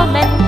momento.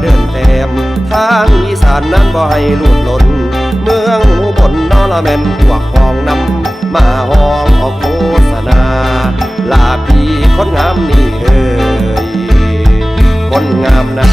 เดินแต้มทางอีสานนั้นบ่ให้ลุดหล่นเมืองหูปบลนอละแม่นพวกของนำมาห้องออกโฆษณา ลาพี่คนงามนี่เอ้ยคนงามนะ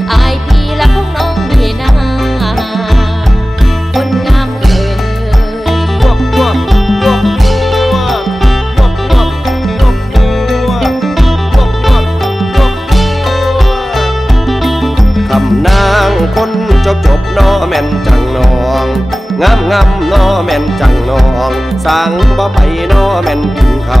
สังบ่ไปนอแม่นกินเขา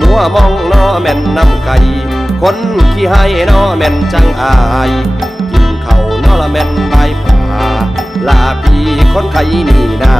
มัวมองนอแม่นน้ำไก่คนขี้ให้นอแม่นจังอาย กินเขานอละแม่นใบป่าลาพีคนไข่นี่นา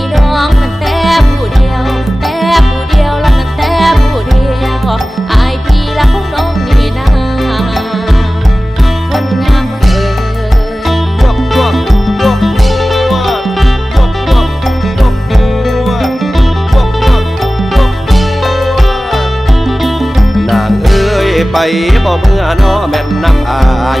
ไปบ่เมื่อนอแม่นน้ำอาย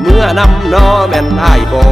เมื่อนำนอแม่นอายบ่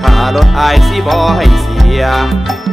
ข้ารถอายสิบ่ให้เสีย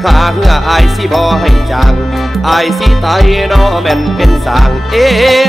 ข้าเหืออายสิบ่ให้จังอายสิตายนอแม่นเป็นสางเอ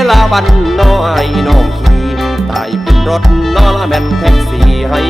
ละวันนอไอ้น้องขี่ตายเป็นรถนอละแม่นแท็กซี่ให้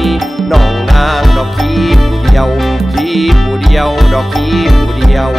น้องนางดอกขี้ผู้เดียวขี้ผู้เดียวดอกขี้ผู้เดียว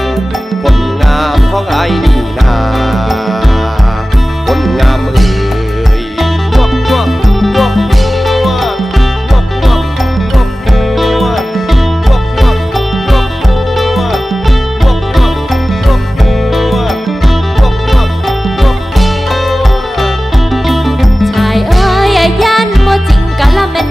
คนงามของอายนี่นา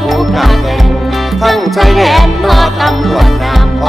ผู้กาแกงทั้งชายแดนนอตำรวจนามอ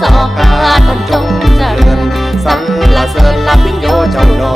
สอกาท่านจงเจริญสรรเสริญลับวิญโยเจ้าดอ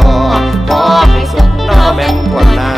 ขอให้สุขนอแม่นกว่นา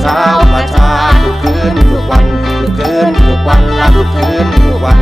เช้าประชาทุกคืนทุกวันทุกคืนทุกวันลาทุกคืนทุกวัน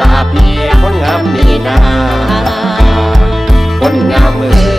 ลาเพียคนงามนี่นาคนงามมือ